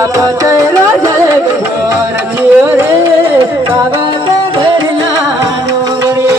પેલા પતેલો જય ગોર થયો રે બાબા ઘરના ડુંગરે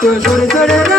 તું સુર સુર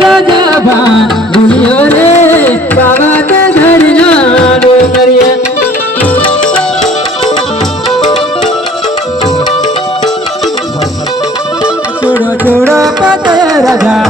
પતેરા જાભા દુનિયો રે બાબા તે જાભા માગ્યા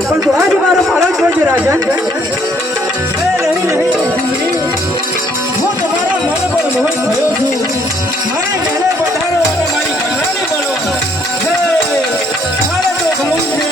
પણ તું આજ મારો પાલન કરજે રાજન એ નહીં નહીં હું તમારા મન પર મોહિત થયો છું. મારે મહેલે પધારો અને મારી કલ્યાણી બનો મારે તો ભણવું છે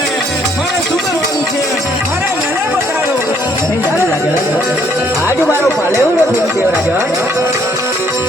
મારે સુધરવાનું છે મારે મહેલે પધારો આજ મારો પાલેવડો થયો છે રાજન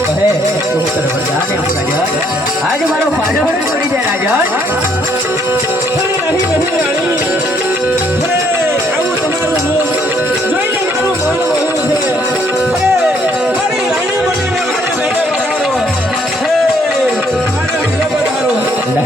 કહે તું તને વરદાન આપું રાજન આજ મારો પાલેવડો પડી જાય રાજન નહીં નહીં રાણી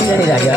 નહીં રાજન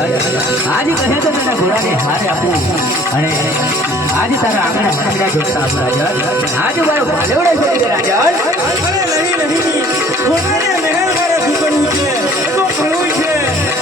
આજ કહે તો તને ઘોડાને હારે આપું. અને આજ તારા આંગણે મંદિરા જોડતા આપું રાજન. આજ મારો પાલેવડો પડી જાય રાજન. અરે નહીં નહીં. પોતાને મહેલ મારે સુકરવું છે. તો ભણવું છે.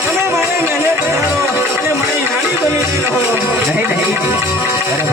તમે મારે મહેલે પધારો અને મારી રાણી બની રહો. નહીં નહીં.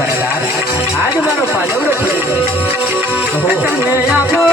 અરે આજ મારો પાલવડો થયો તમને આપો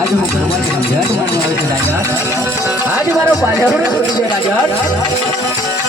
આજ હું કરવાની સમજણ? માનવા આવે છે રાજા? આજ મારો પાછળ છોડી દે રાજા?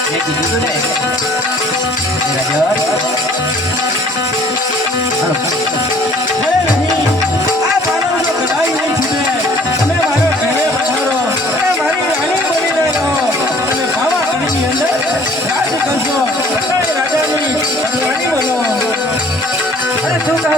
મેં કીધું ને રાજા?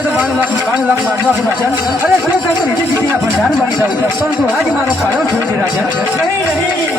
તો બાણું લાખ બાણું લાખ મારવા પણ છે. અરે શું થાય તો નીચે સીટીના ભંડાર બની જાવ પરંતુ આજ મારો પાડો જોઈ દે રાજા. નહીં નહીં.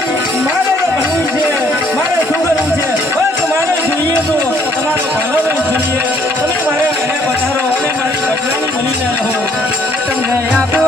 મારે તો ભણવું છે. મારે સુધરવું છે. બસ મારે જોઈએ તો તમારો ભણવો જોઈએ. તમે મારે મહેલે પધારો અને મારી કટલાની બનીને રહો. તમને આપો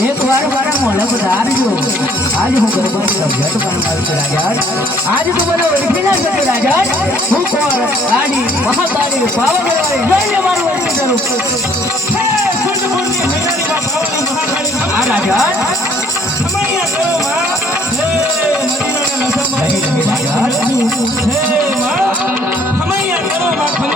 એક વાર મારા મોઢે પધારજો આજ હું ગરબાની સમજત પણ મારું રાજા.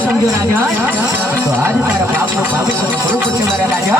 સમજો રાજન તો આજ તારા બાપનું બાબુ સ્વરૂપ છે મારા રાજન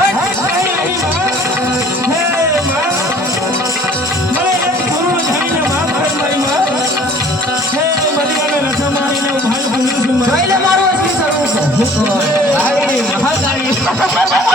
મહાકાળી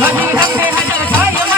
满天的坦克还在加油